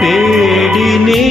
தேடினே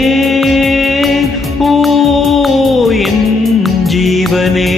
ஓ என் ஜீவனே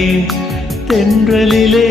தென்றலிலே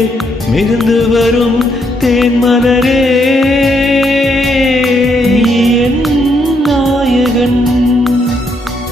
மிகுந்து வரும் தேன்மலரே. நீ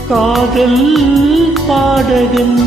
காதல் பாடகன்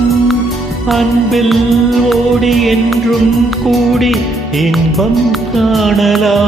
அன்பில் ஓடி என்றும் கூடி இன்பம் காணலா.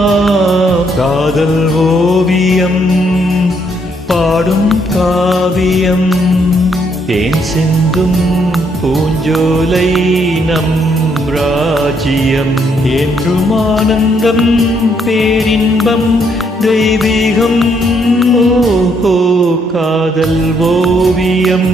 காதல் ஓவியம் பாடும் காவியம் தேன் சிந்தும் பூஞ்சோலை நம் ராஜ்யம். என்றும் ஆனந்தம் பேரின்பம் தெய்வீகம் ஓஹோ. காதல் ஓவியம்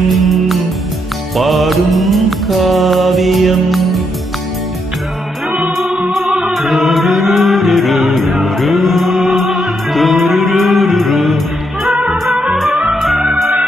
பாடும் காவியம்.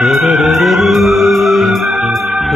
ரு ரு ரு ரு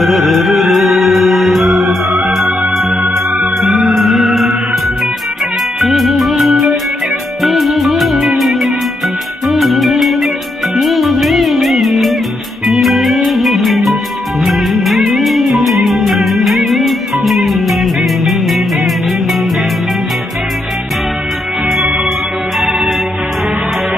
ரு ரு ரு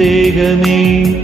தேகமே.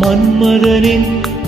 மன்மதனின்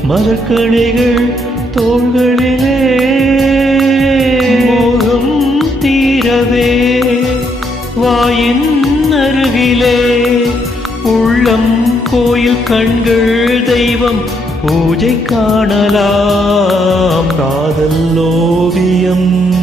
மலர்கணைகள் தோள்களிலே. மோகம் தீரவே. வாயின் அருகிலே. உள்ளம் கோயில் கண்கள் தெய்வம் பூஜை காணலாம். காதல் ஓவியம்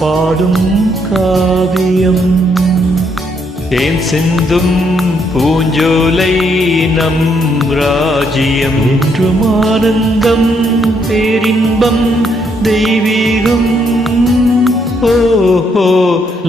பாடும் காவியம். தேன் சிந்தும் பூஞ்சோலை நம் ராஜ்யம் என்றும் ஆனந்தம் பேரின்பம் தெய்வீகம் ஓஹோ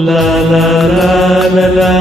லா லா லா லா லா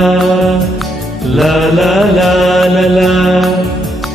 லா லா லா லா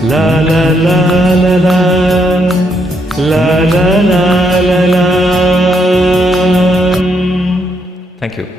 லா லா லா லா லா லா லா லா லா லா Thank you.